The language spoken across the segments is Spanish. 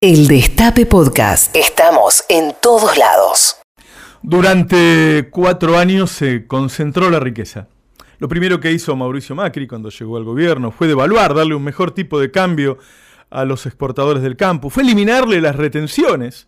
El Destape Podcast. Estamos en todos lados. Durante cuatro años se concentró la riqueza. Lo primero que hizo Mauricio Macri cuando llegó al gobierno fue devaluar, darle un mejor tipo de cambio a los exportadores del campo, fue eliminarle las retenciones,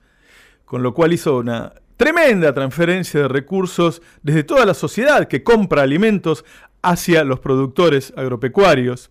con lo cual hizo una tremenda transferencia de recursos desde toda la sociedad que compra alimentos hacia los productores agropecuarios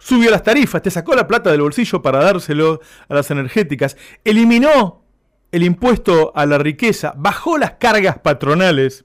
subió las tarifas, te sacó la plata del bolsillo para dárselo a las energéticas, eliminó el impuesto a la riqueza, bajó las cargas patronales,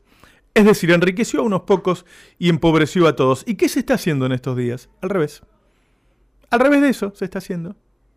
es decir, enriqueció a unos pocos y empobreció a todos. ¿Y qué se está haciendo en estos días? Al revés. Al revés de eso se está haciendo.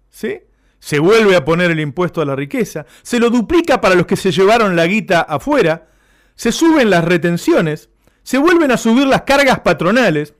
¿Sí? Se vuelve a poner el impuesto a la riqueza, se lo duplica para los que se llevaron la guita afuera, se suben las retenciones, se vuelven a subir las cargas patronales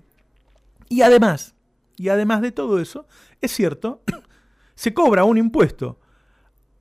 y además y además de todo eso, es cierto, se cobra un impuesto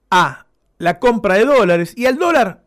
a la compra de dólares y al dólar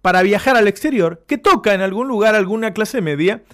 para viajar al exterior, que toca en algún lugar alguna clase media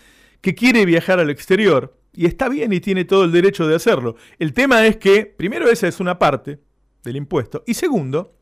que quiere viajar al exterior. Y está bien y tiene todo el derecho de hacerlo. El tema es que, primero, esa es una parte del impuesto. Y segundo,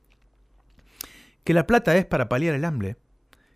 que la plata es para paliar el hambre.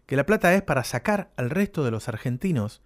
Que la plata es para sacar al resto de los argentinos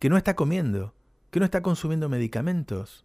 que no está comiendo, que no está consumiendo medicamentos,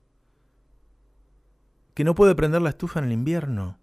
que no puede prender la estufa en el invierno.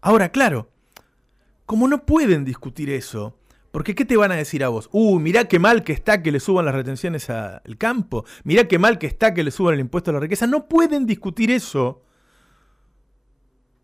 Ahora, claro, como no pueden discutir eso, porque ¿qué te van a decir a vos? Uh, mirá qué mal que está que le suban las retenciones al campo, mirá qué mal que está que le suban el impuesto a la riqueza. No pueden discutir eso.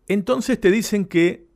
Entonces te dicen que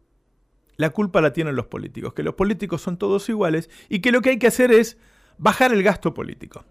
la culpa la tienen los políticos, que los políticos son todos iguales y que lo que hay que hacer es bajar el gasto político.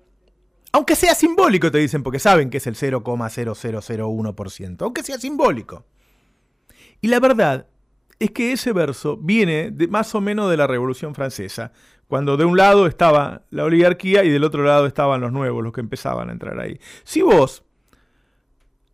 Aunque sea simbólico, te dicen, porque saben que es el 0,0001%. Aunque sea simbólico. Y la verdad es que ese verso viene más o menos de la Revolución Francesa, cuando de un lado estaba la oligarquía y del otro lado estaban los nuevos, los que empezaban a entrar ahí. Si vos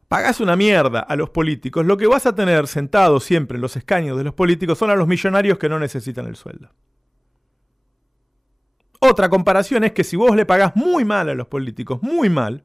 pagás una mierda a los políticos, lo que vas a tener sentado siempre en los escaños de los políticos son a los millonarios que no necesitan el sueldo. Otra comparación es que si vos le pagás muy mal a los políticos, muy mal,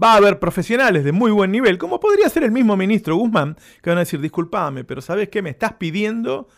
va a haber profesionales de muy buen nivel, como podría ser el mismo ministro Guzmán, que van a decir, discúlpame, pero ¿sabes qué? Me estás pidiendo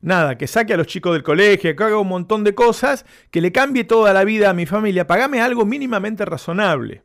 nada, que saque a los chicos del colegio, que haga un montón de cosas, que le cambie toda la vida a mi familia, pagame algo mínimamente razonable.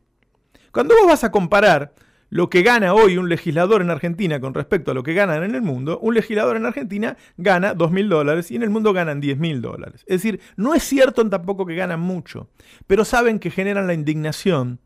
Cuando vos vas a comparar lo que gana hoy un legislador en Argentina con respecto a lo que ganan en el mundo, un legislador en Argentina gana 2 mil dólares y en el mundo ganan 10 mil dólares. Es decir, no es cierto tampoco que ganan mucho, pero saben que generan la indignación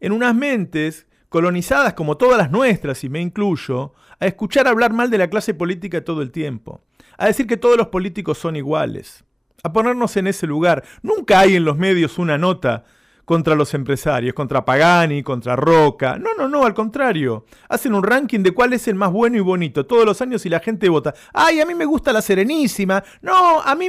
en unas mentes colonizadas como todas las nuestras, y me incluyo, a escuchar hablar mal de la clase política todo el tiempo, a decir que todos los políticos son iguales, a ponernos en ese lugar. Nunca hay en los medios una nota contra los empresarios, contra Pagani, contra Roca. No, no, no, al contrario. Hacen un ranking de cuál es el más bueno y bonito todos los años y la gente vota. Ay, a mí me gusta la Serenísima. No, a mí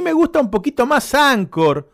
me gusta un poquito más Ancor.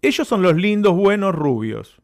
Ellos son los lindos, buenos, rubios.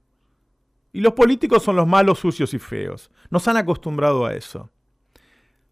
Y los políticos son los malos, sucios y feos. Nos han acostumbrado a eso.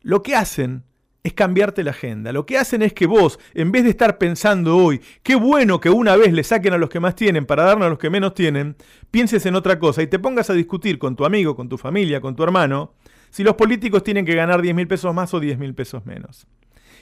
Lo que hacen es cambiarte la agenda. Lo que hacen es que vos, en vez de estar pensando hoy, qué bueno que una vez le saquen a los que más tienen para darnos a los que menos tienen, pienses en otra cosa y te pongas a discutir con tu amigo, con tu familia, con tu hermano, si los políticos tienen que ganar 10 mil pesos más o 10 mil pesos menos.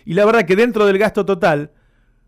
Y la verdad que dentro del gasto total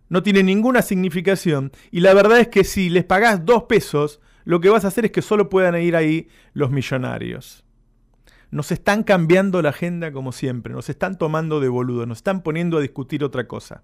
no tiene ninguna significación y la verdad es que si les pagás dos pesos, lo que vas a hacer es que solo puedan ir ahí los millonarios. Nos están cambiando la agenda como siempre, nos están tomando de boludo, nos están poniendo a discutir otra cosa.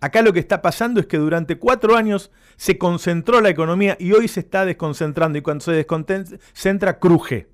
Acá lo que está pasando es que durante cuatro años se concentró la economía y hoy se está desconcentrando y cuando se desconcentra cruje,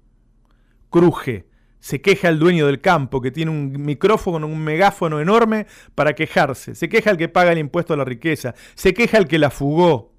cruje. Se queja el dueño del campo que tiene un micrófono, un megáfono enorme para quejarse. Se queja el que paga el impuesto a la riqueza. Se queja el que la fugó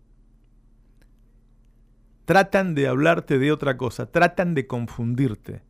tratan de hablarte de otra cosa, tratan de confundirte.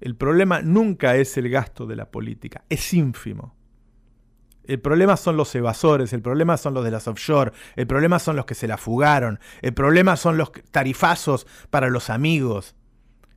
El problema nunca es el gasto de la política, es ínfimo. El problema son los evasores, el problema son los de las offshore, el problema son los que se la fugaron, el problema son los tarifazos para los amigos.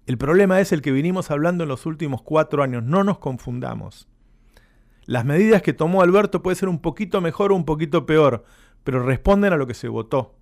El problema es el que vinimos hablando en los últimos cuatro años, no nos confundamos. Las medidas que tomó Alberto pueden ser un poquito mejor o un poquito peor, pero responden a lo que se votó.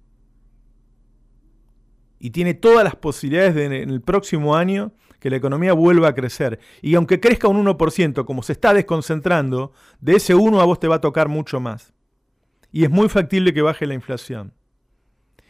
Y tiene todas las posibilidades de en el próximo año que la economía vuelva a crecer. Y aunque crezca un 1%, como se está desconcentrando, de ese 1 a vos te va a tocar mucho más. Y es muy factible que baje la inflación.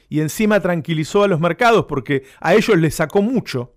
Y encima tranquilizó a los mercados porque a ellos les sacó mucho.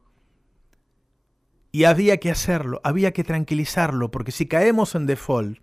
Y había que hacerlo, había que tranquilizarlo, porque si caemos en default,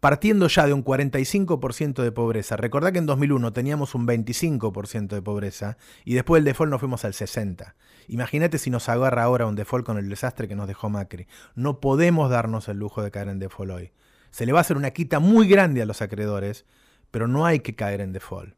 partiendo ya de un 45% de pobreza, recordá que en 2001 teníamos un 25% de pobreza y después del default nos fuimos al 60%. Imagínate si nos agarra ahora un default con el desastre que nos dejó Macri. No podemos darnos el lujo de caer en default hoy. Se le va a hacer una quita muy grande a los acreedores, pero no hay que caer en default.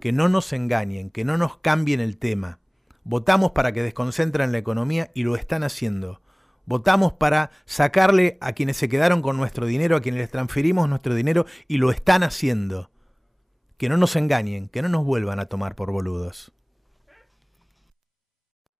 Que no nos engañen, que no nos cambien el tema. Votamos para que desconcentren la economía y lo están haciendo. Votamos para sacarle a quienes se quedaron con nuestro dinero, a quienes les transferimos nuestro dinero y lo están haciendo. Que no nos engañen, que no nos vuelvan a tomar por boludos.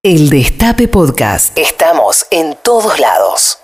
El Destape Podcast. Estamos en todos lados.